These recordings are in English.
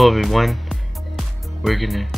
Hello everyone. We're gonna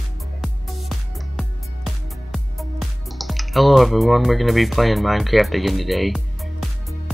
Hello everyone, we're gonna be playing Minecraft again today.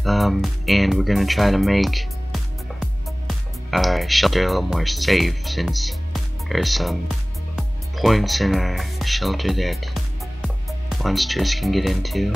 Um, and we're gonna try to make our shelter a little more safe since there's some points in our shelter that monsters can get into.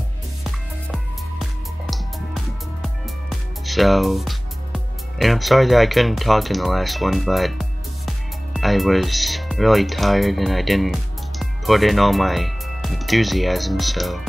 So, and I'm sorry that I couldn't talk in the last one, but I was really tired and I didn't put in all my enthusiasm, so,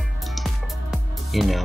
you know.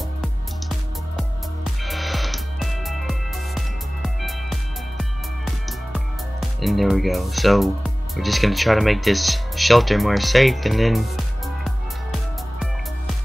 And there we go. So, we're just gonna try to make this shelter more safe and then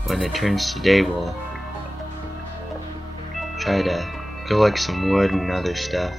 when it turns to day we'll try to collect some wood and other stuff.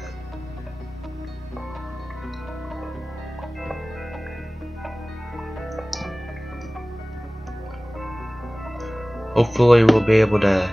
Hopefully we'll be able to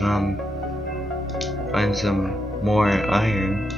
um, find some more iron.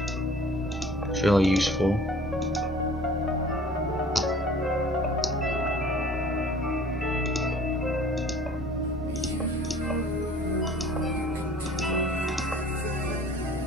It's really useful.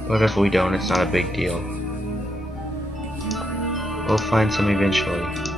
But if we don't, it's not a big deal. We'll find some eventually.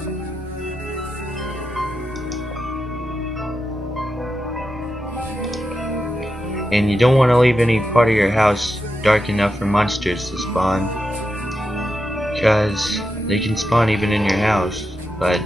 And you don't want to leave any part of your house dark enough for monsters to spawn. Because they can spawn even in your house, but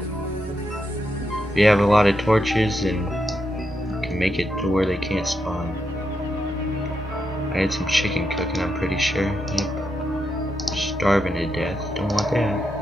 if you have a lot of torches, and can make it to where they can't spawn. I had some chicken cooking, I'm pretty sure. Yep. Starving to death. Don't want that.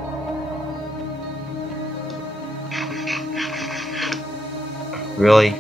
Really?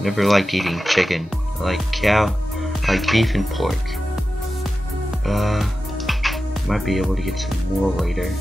Never liked eating chicken. Like cow, like beef and pork. Uh, might be able to get some more later.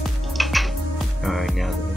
Alright, now though.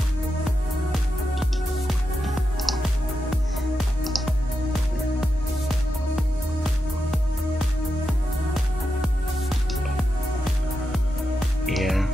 Yeah.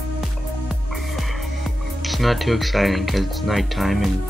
It's not too exciting because it's nighttime and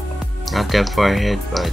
not that far ahead, but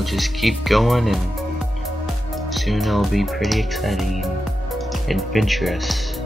we'll just keep going and soon it'll be pretty exciting and adventurous.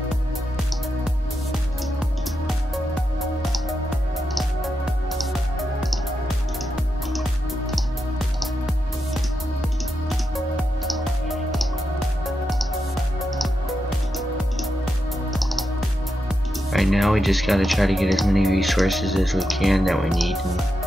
Right now we just gotta try to get as many resources as we can that we need.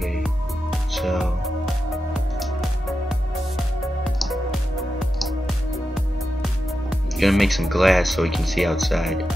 Okay, so... Gonna make some glass so we can see outside.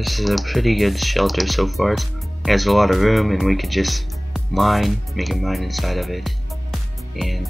This is a pretty good shelter so far. It has a lot of room and we could just mine, make a mine inside of it. And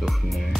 go from there.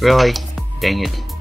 Really? Dang it.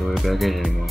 to worry about it anymore.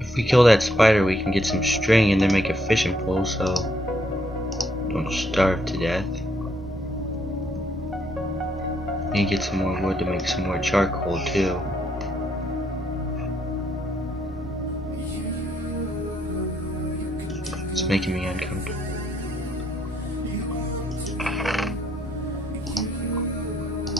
If we kill that spider we can get some string and then make a fishing pole so don't starve to death. Need to get some more wood to make some more charcoal too. It's making me uncomfortable.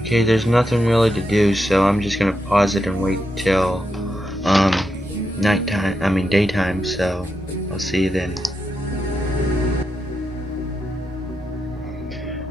Okay, there's nothing really to do, so I'm just gonna pause it and wait till um, nighttime. I mean daytime. So I'll see you then.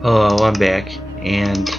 Hello, I'm back, and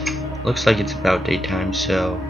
looks like it's about daytime. So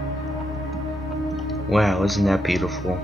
wow, isn't that beautiful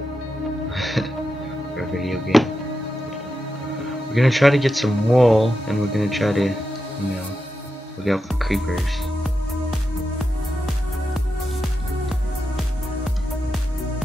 for a video game? We're gonna try to get some wool, and we're gonna try to, you know, look out for creepers.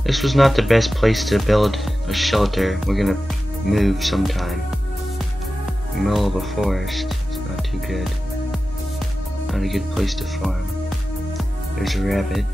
This was not the best place to build a shelter. We're gonna move sometime. Middle of a forest. It's not too good. Not a good place to farm. There's a rabbit.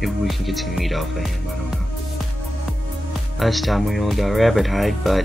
Maybe we can get some meat off of him, I don't know. Last time we only got rabbit hide, but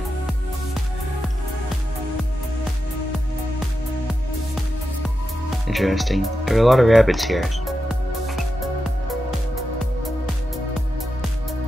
Interesting. There are a lot of rabbits here.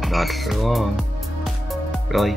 Not for long. Really?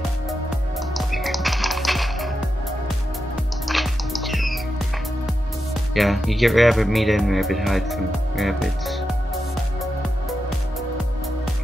Yeah, you get rabbit meat and rabbit hide from rabbits.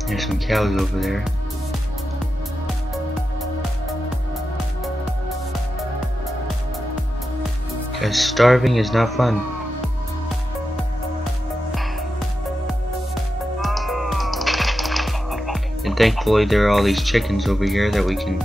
There's some cows over there. Cause starving is not fun. Thankfully there are all these chickens over here that we can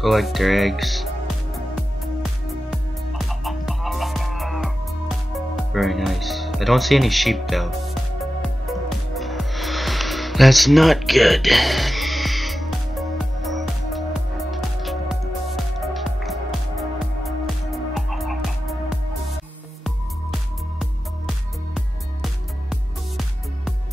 collect their eggs. Very nice. I don't see any sheep though. That's not good.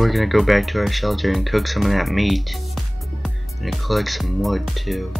We're gonna go back to our shelter and cook some of that meat. And collect some wood too.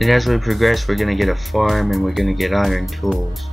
And as we progress, we're going to get a farm and we're going to get iron tools.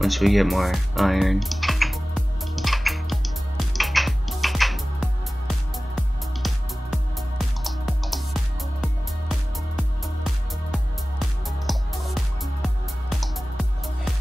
Once we get more iron.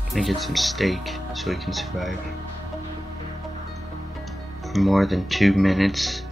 Gonna get some steak so we can survive for more than two minutes.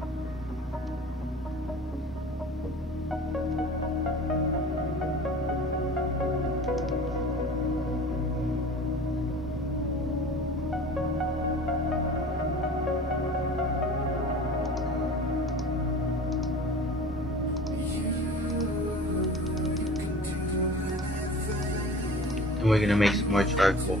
We're gonna make some more charcoal.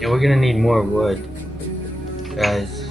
Yeah, we're gonna need more wood, guys.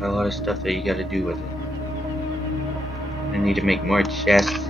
Got a lot of stuff that you gotta do with it. I need to make more chests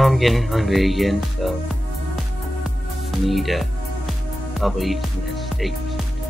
now I'm getting hungry again, so I need to probably eat some steak or something.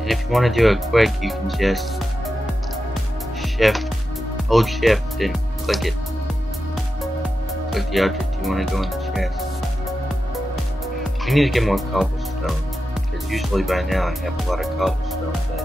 And if you want to do it quick, you can just shift, hold shift click it. Click the object you want to go in the chest. We need to get more cobblestone, because usually by now I have a lot of cobblestone, but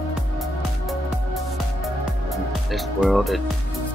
in this world it seems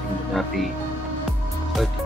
to not be collecting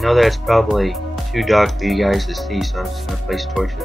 know that it's probably too dark for you guys to see, so I'm just gonna place torches.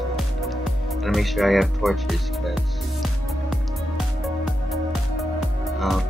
I'm gonna make sure I have torches, because um,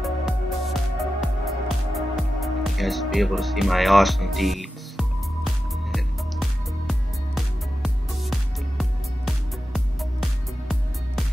you guys will be able to see my awesome deeds.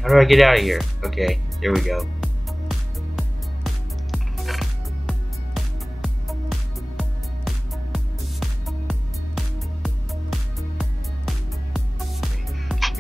How do I get out of here? Okay, there we go.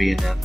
Enough.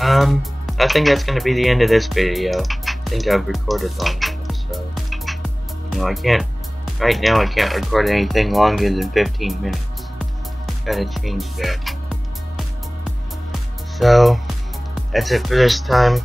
Um, I think that's going to be the end of this video. I think I've recorded long enough, so, you know, I can't, right now I can't record anything longer than 15 minutes. Gotta change that. So, that's it for this time.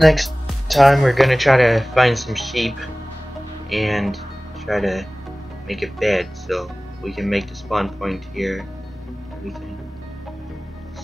Next time we're gonna try to find some sheep and try to make a bed so we can make the spawn point here.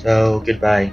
So, goodbye.